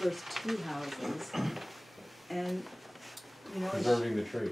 first two houses. And, you know, it's Preserving the trees.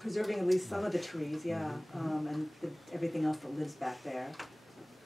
preserving at least some of the trees, yeah, um, and the, everything else that lives back there.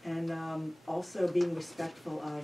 And, um, also being respectful of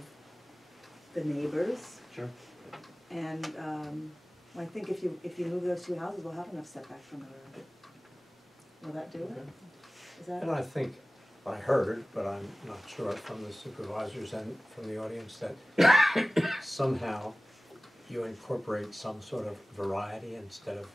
the neighbors. Sure. And, um, I think if you, if you move those two houses, we'll have enough setback from the road. Will that do it? Is that? And I think, I heard, but I'm not sure from the supervisors and from the audience, that somehow you incorporate some sort of variety instead of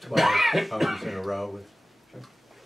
twelve homes in a row with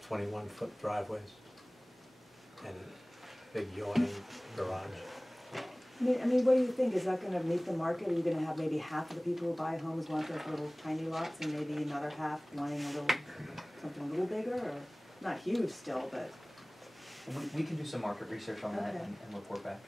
twenty-one foot driveways and a big yawning garage. I mean, I mean, what do you think, is that gonna meet the market, are you gonna have maybe half of the people who buy homes want those little tiny lots, and maybe another half wanting a little, something a little bigger, or, not huge still, but, We, we can do some market research on that Okay. and, and report back.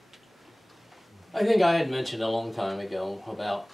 I think I had mentioned a long time ago about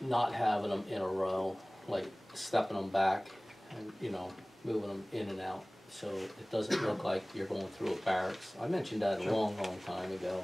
not having them in a row, like stepping them back and, you know, moving them in and out. So it doesn't look like you're going through a barracks. I mentioned that a Sure. long, long time ago,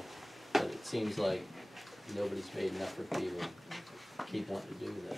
but it seems like nobody's made an effort to even keep wanting to do that.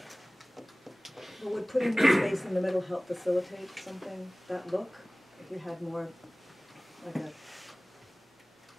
but would putting more space in the middle help facilitate something, that look? If you had more, like a,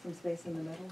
some space in the middle?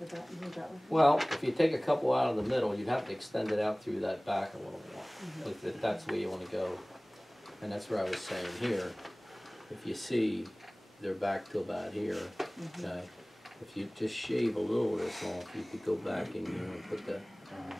Would that, think that would? Well, if you take a couple out of the middle, you'd have to extend it out through that back a little more, if, if that's the way you wanna go. And that's where I was saying here, if you see, they're back to about here, Mhm. okay? If you just shave a little of this off, you could go back in here and put the,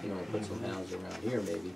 you know, put some houses around here maybe,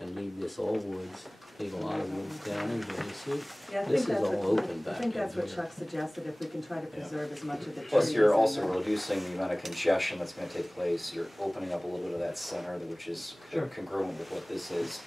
and leave this all woods, leave a lot of woods down in here, you see? Yeah, I This think is that's all what, open I think in that's what here. Chuck suggested, if we can try to preserve as much of the trees. Plus, you're also the- reducing the amount of congestion that's gonna take place, you're opening up a little bit of that center, which is Sure. congruent with what this is,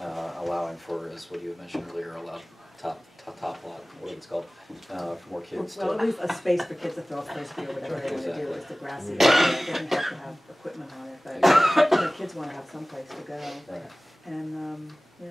uh, allowing for, as what you had mentioned earlier, allow top, top, top lot, whatever it's called, uh, for more kids Well, at to. least a space for kids to throw a frisbee or whatever they wanna do, Exactly. it's a grassy area, it doesn't have to have equipment on it, but the kids wanna have someplace to go. Right. And, um, yeah,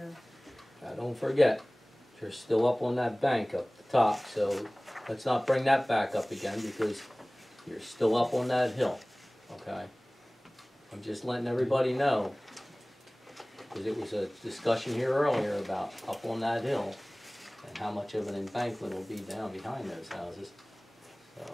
Now, don't forget, you're still up on that bank up the top, so let's not bring that back up again because you're still up on that hill, okay? I'm just letting everybody know, cause it was a discussion here earlier about up on that hill and how much of an embankment will be down behind those houses. So,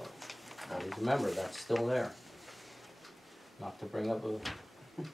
always remember, that's still there. Not to bring up a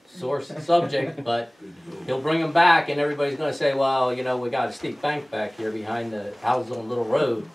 source and subject, but he'll bring them back and everybody's gonna say, well, you know, we got a steep bank back here behind the houses on Little Road.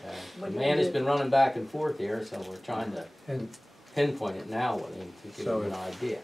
Okay, uh, The man has been running back and forth here, so we're trying to And pinpoint it now with him to give So him an idea.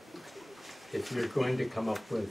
if you're going to come up with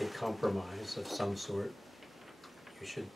a compromise of some sort, you should,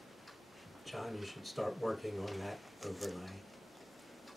John, you should start working on that overlay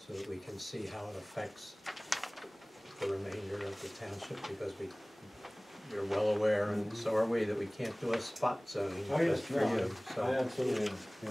so that we can see how it affects the remainder of the township, because we, you're well aware, and so are we, that we can't do a spot zoning Oh, yes, just for no, you, so. I absolutely, am, yeah.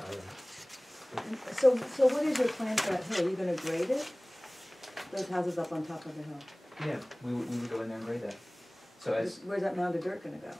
all right. And so, so what is your plan for that hill, are you gonna grade it? Those houses up on top of the hill, Yeah, we would, we would go in there and grade that. So as, where's that mound of dirt gonna go?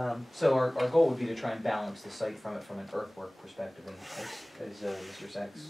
um, so our, our goal would be to try and balance the site from it, from an earthwork perspective, and as, as, uh, Mr. Sachs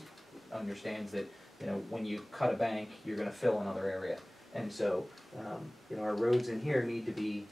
understands that, you know, when you cut a bank, you're gonna fill another area. And so, um, you know, our roads in here need to be,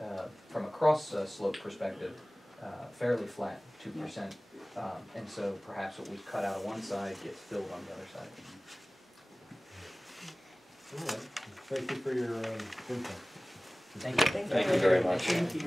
uh, from a cross uh, slope perspective, uh, fairly flat, two percent. Um, and so perhaps what we cut out of one side gets filled on the other side. All right, thank you for your, um, input. Thank you. Thank Thank you very much. Thank you.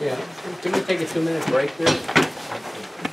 Yeah, can we take a two minute break there?